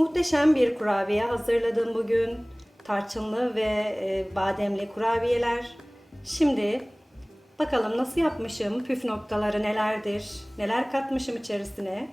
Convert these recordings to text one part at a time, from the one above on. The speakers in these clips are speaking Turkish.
Muhteşem bir kurabiye hazırladım bugün. Tarçınlı ve e, bademli kurabiyeler. Şimdi bakalım nasıl yapmışım, püf noktaları nelerdir, neler katmışım içerisine.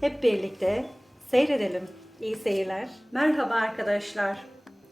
Hep birlikte seyredelim. İyi seyirler. Merhaba arkadaşlar.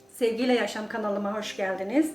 Sevgiyle Yaşam kanalıma hoş geldiniz.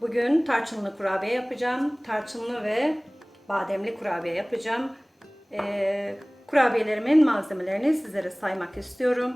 Bugün tarçınlı kurabiye yapacağım. Tarçınlı ve bademli kurabiye yapacağım. Ee, kurabiyelerimin malzemelerini sizlere saymak istiyorum.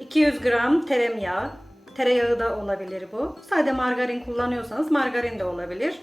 200 gram tereyağı. Tereyağı da olabilir bu. Sade margarin kullanıyorsanız margarin de olabilir.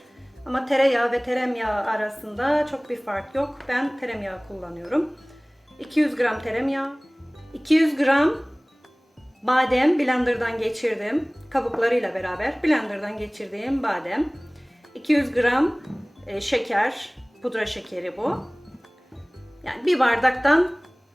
Ama tereyağı ve tereyağı arasında çok bir fark yok. Ben tereyağı kullanıyorum. 200 gram tereyağı. 200 gram Badem blenderdan geçirdim. Kabuklarıyla beraber blenderdan geçirdiğim badem. 200 gram e, şeker, pudra şekeri bu. Yani bir bardaktan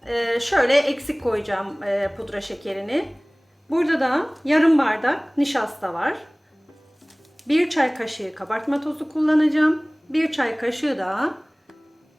e, şöyle eksik koyacağım e, pudra şekerini. Burada da yarım bardak nişasta var. Bir çay kaşığı kabartma tozu kullanacağım. Bir çay kaşığı da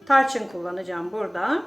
tarçın kullanacağım burada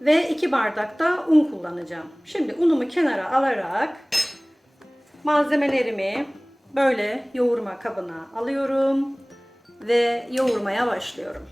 ve 2 bardak da un kullanacağım. Şimdi unumu kenara alarak malzemelerimi böyle yoğurma kabına alıyorum ve yoğurmaya başlıyorum.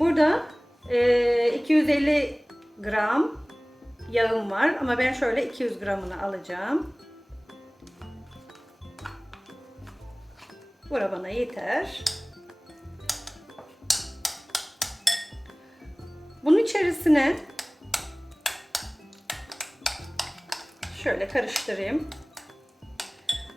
Burada e, 250 gram yağım var ama ben şöyle 200 gramını alacağım. Bura bana yeter. Bunun içerisine şöyle karıştırayım.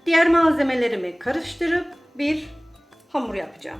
Diğer malzemelerimi karıştırıp bir hamur yapacağım.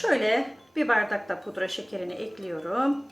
Şöyle bir bardak da pudra şekerini ekliyorum.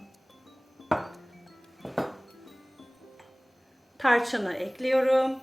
tarçını ekliyorum.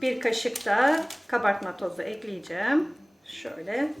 Bir kaşık da kabartma tozu ekleyeceğim. Şöyle.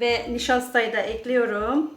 Ve nişastayı da ekliyorum.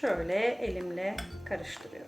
Şöyle elimle karıştırıyorum.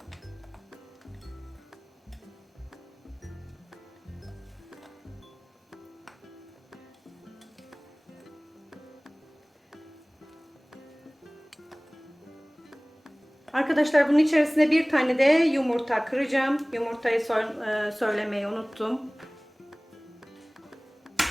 Arkadaşlar bunun içerisine bir tane de yumurta kıracağım. Yumurtayı so- e, söylemeyi unuttum.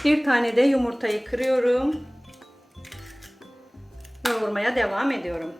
Bir tane de yumurtayı kırıyorum. Yoğurmaya devam ediyorum.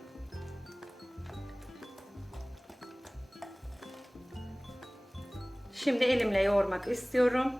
Şimdi elimle yoğurmak istiyorum.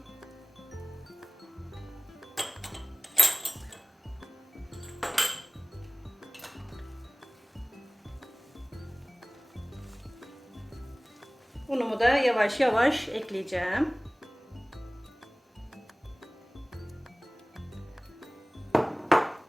Da yavaş yavaş ekleyeceğim.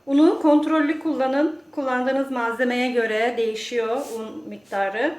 Unu kontrollü kullanın. Kullandığınız malzemeye göre değişiyor un miktarı.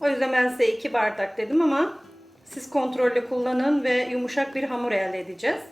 O yüzden ben size 2 bardak dedim ama siz kontrollü kullanın ve yumuşak bir hamur elde edeceğiz.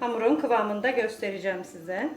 Hamurun kıvamını da göstereceğim size.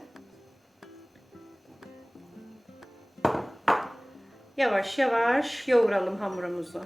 Yavaş yavaş yoğuralım hamurumuzu.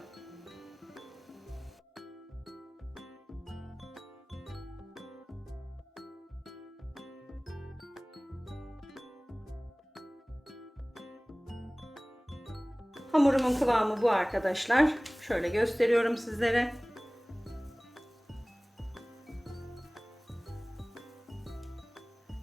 Hamurumun kıvamı bu arkadaşlar. Şöyle gösteriyorum sizlere.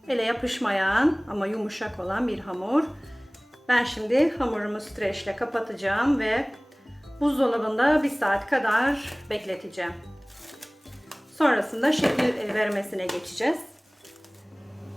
Ele yapışmayan ama yumuşak olan bir hamur. Ben şimdi hamurumu streçle kapatacağım ve buzdolabında bir saat kadar bekleteceğim. Sonrasında şekil vermesine geçeceğiz.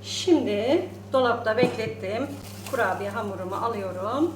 Şimdi dolapta beklettim. Kurabiye hamurumu alıyorum.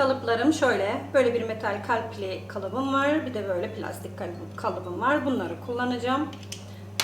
Kalıplarım şöyle. Böyle bir metal kalpli kalıbım var. Bir de böyle plastik kalıbım var. Bunları kullanacağım.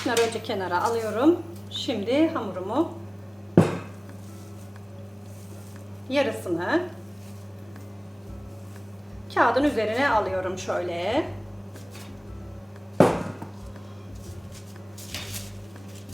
Bunları önce kenara alıyorum. Şimdi hamurumu yarısını kağıdın üzerine alıyorum şöyle.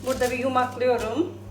Burada bir yumaklıyorum.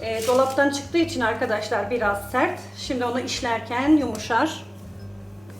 E, dolaptan çıktığı için arkadaşlar biraz sert. Şimdi onu işlerken yumuşar.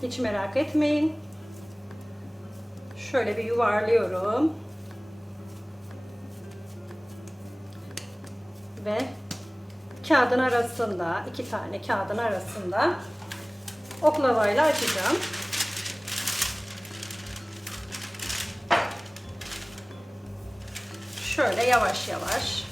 Hiç merak etmeyin. Şöyle bir yuvarlıyorum. Ve kağıdın arasında, iki tane kağıdın arasında oklavayla açacağım. Şöyle yavaş yavaş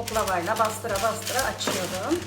oklavayla bastıra bastıra açıyorum.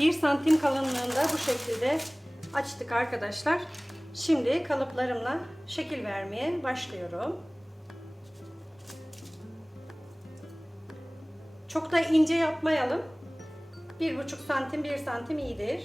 Bir santim kalınlığında bu şekilde açtık arkadaşlar. Şimdi kalıplarımla şekil vermeye başlıyorum. Çok da ince yapmayalım. Bir buçuk santim, bir santim iyidir.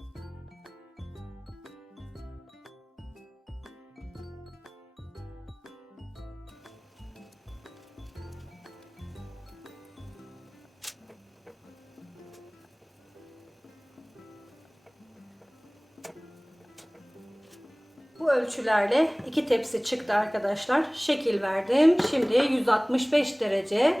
Bu ölçülerle iki tepsi çıktı arkadaşlar. Şekil verdim. Şimdi 165 derece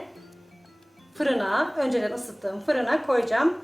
fırına, önceden ısıttığım fırına koyacağım.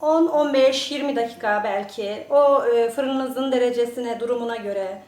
10, 15, 20 dakika belki. O e, fırınınızın derecesine, durumuna göre.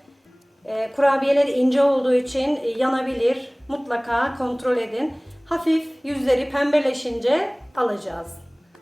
E, kurabiyeler ince olduğu için yanabilir. Mutlaka kontrol edin. Hafif yüzleri pembeleşince alacağız.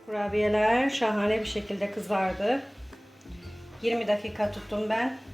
Kurabiyeler şahane bir şekilde kızardı. 20 dakika tuttum ben.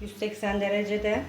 180 derecede.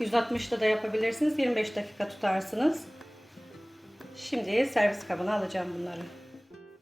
160'da da yapabilirsiniz. 25 dakika tutarsınız. Şimdi servis kabına alacağım bunları.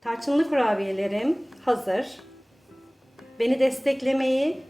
Tarçınlı kurabiyelerim hazır. Beni desteklemeyi,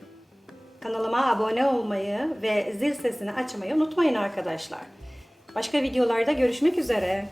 kanalıma abone olmayı ve zil sesini açmayı unutmayın arkadaşlar. Başka videolarda görüşmek üzere.